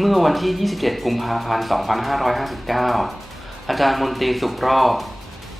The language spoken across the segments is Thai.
เมื่อวันที่ 27 กุมภาพันธ์ 2559 อาจารย์มนตรีสุขรอบ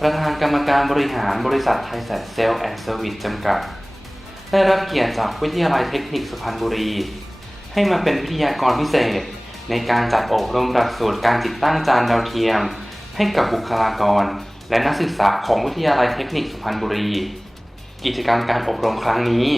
ประธานกรรมการบริหารบริษัทไทยแซดเซลแอนด์เซอร์วิสจำกัด ได้รับเกียรติจากวิทยาลัยเทคนิคสุพรรณบุรี ให้มาเป็นวิทยากรพิเศษ ในการจัดอบรมหลักสูตรการติดตั้งจานดาวเทียม ให้กับบุคลากร และนักศึกษาของวิทยาลัยเทคนิคสุพรรณบุรี กิจกรรมการอบรมครั้งนี้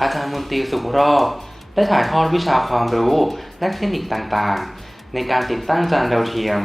อาจารย์มนตรีสุขรอบ ได้ถ่ายทอดวิชาความรู้และเทคนิคต่างๆ ในการติดตั้งจานดาวเทียม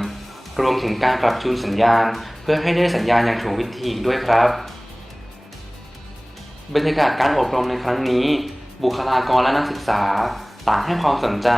รวมถึงการปรับจูนสัญญาณ เพื่อให้ได้สัญญาณอย่างถูกวิธีด้วยครับ บรรยากาศการอบรมในครั้งนี้ บุคลากรและนักศึกษา ต่างให้ความสนใจ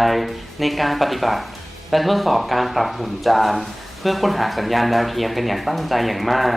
ในการปฏิบัติ และทดสอบการปรับหมุนจาน เพื่อค้นหาสัญญาณดาวเทียมกันอย่างตั้งใจอย่างมาก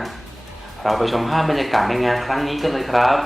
เราไปชมภาพบรรยากาศในงานครั้งนี้กันเลยครับ